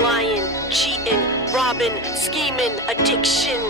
lying, cheating, robbing, scheming, addiction.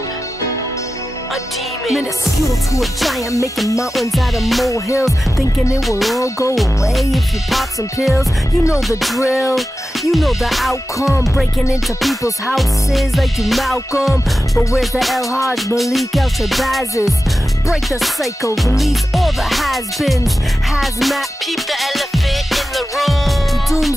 A demon. Minuscule to a giant, making mountains out of molehills. Thinking it will all go away if you pop some pills. You know the drill, you know the outcome. Breaking into people's houses like you Malcolm. But where's the El Haj, Malik El Shabazz? Break the cycle, release all the has beens. Hazmat, Peep the elephant in the room.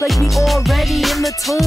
Like we already in the tomb.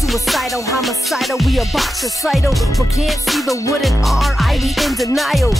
Suicidal, homicidal, we are boxicidal. But can't see the wooden R, I be in denial.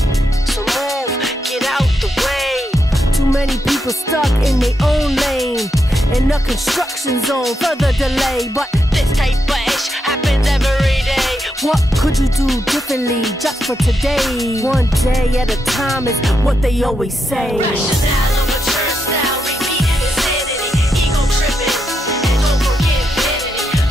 So move, get out the way. Too many people stuck in their own lane. In a construction zone, further delay. But This type of ish happens every day. what could you do differently just for today? One day at a time is what they always say. Rationale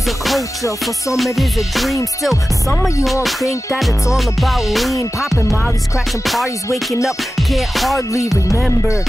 is a culture, for some it is a dream. Still, some of y'all think that it's all about lean. Popping mollies, crashing parties, waking up, can't hardly remember.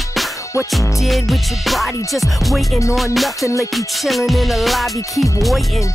What you did with your body, just waiting on nothing like you chilling in a lobby, keep waiting.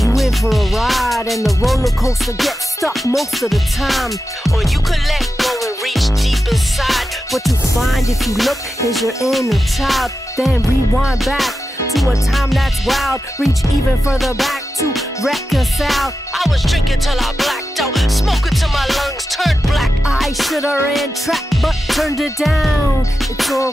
You in for a ride, and the roller coaster gets stuck most of the time. Or you could let go and reach deep inside. What you find if you look is your inner child. Then rewind back to a time that's wild. Reach even further back to reconcile. I was drinking till I blacked out, smoking till my lungs turned black. I should've ran track, but turned it down. It's all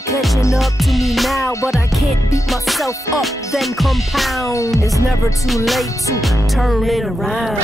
catching up to me now, but I can't beat myself up, then compound. It's never too late to turn it around.